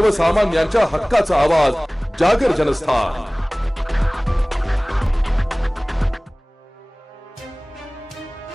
सर्वसामान्यांच्या हक्काचा आवाज जागर जनस्थान.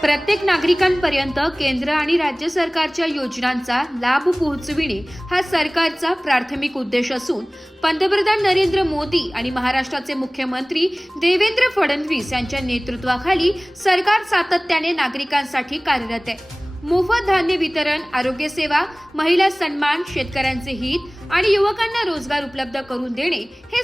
प्रत्येक नागरिकांपर्यंत केंद्र आणि राज्य सरकारच्या योजनांचा लाभ पोहोचविणे हा सरकारचा प्राथमिक उद्देश असून पंतप्रधान नरेंद्र मोदी आणि महाराष्ट्राचे मुख्यमंत्री देवेंद्र फडणवीस यांच्या नेतृत्वाखाली सरकार सातत्याने नागरिकांसाठी कार्यरत आहे. मोफत धान्य वितरण आरोग्य सेवा महिला सन्मान शेतकऱ्यांचे हित आणि युवकांना रोजगार उपलब्ध करून देणे हे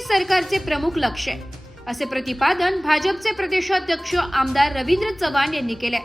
सरकारचे प्रमुख लक्ष आहे. असे प्रतिपादन भाजपचे प्रदेशाध्यक्ष आमदार रवींद्र चव्हाण यांनी केले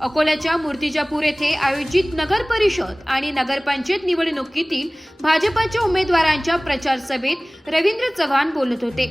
अकोल्याच्या मूर्तिजापूर येथे आयोजित नगर परिषद आणि नगरपंचायत निवडणुकीतील भाजपाच्या उमेदवारांच्या प्रचार सभेत रवींद्र चव्हाण बोलत होते.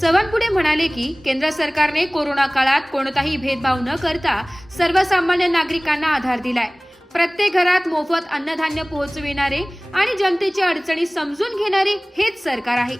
चव्हाण पुढे म्हणाले की केंद्र सरकारने कोरोना काळात कोणताही भेदभाव न करता सर्वसामान्य नागरिकांना आधार दिलाय. प्रत्येक घरात मोफत अन्नधान्य पोहोचविणारे आणि जनतेच्या अडचणी समजून घेणारे हेच सरकार आहे.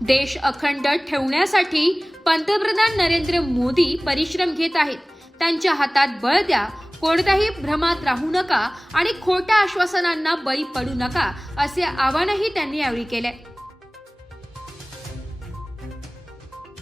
देश अखंड ठेवण्यासाठी पंतप्रधान नरेंद्र मोदी परिश्रम घेत आहेत. त्यांच्या हातात बळ द्या कोणत्याही भ्रमात राहू नका आणि खोट्या आश्वासनांना बळी पडू नका असे आवाहनही त्यांनी यावेळी केले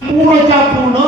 पूर्णच्या पूर्ण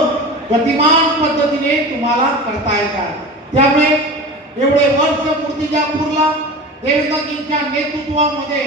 गतिमान पद्धतीने तुम्हाला करता येतात. त्यामुळे एवढे वर्ष मूर्तिजापूरला देवेंद्रजींच्या नेतृत्वामध्ये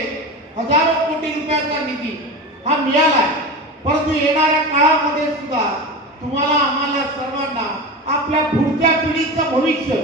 हजारो कोटी रुपयाचा निधी हा मिळाला आहे परंतु येणाऱ्या काळामध्ये सुद्धा तुम्हाला आम्हाला सर्वांना आपल्या पुढच्या पिढीचं भविष्य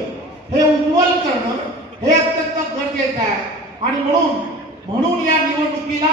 हे उज्ज्वल करणं हे अत्यंत गरजेचं आहे. आणि म्हणून म्हणून या निवडणुकीला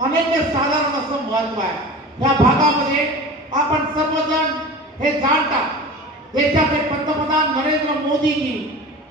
अनेक साधारण असं महत्त्व आहे. या भागामध्ये आपण सर्वजण हे जाणतात देशाचे पंतप्रधान नरेंद्र मोदीजी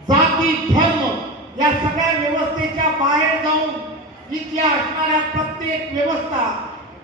जाती धर्म या सगळ्या व्यवस्थेच्या बाहेर जाऊन इथल्या असणाऱ्या प्रत्येक व्यवस्था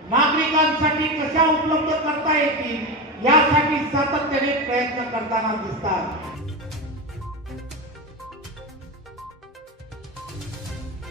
नागरिकांसाठी कशा उपलब्ध करता येतील यासाठी सातत्याने प्रयत्न करताना दिसतात.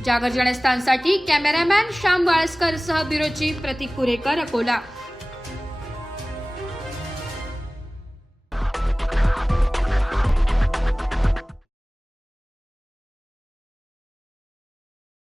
जागर जनस्थानसाठी कॅमेरामॅन श्याम वाळसकर सह ब्युरोची प्रतीक कुरेकर अकोला.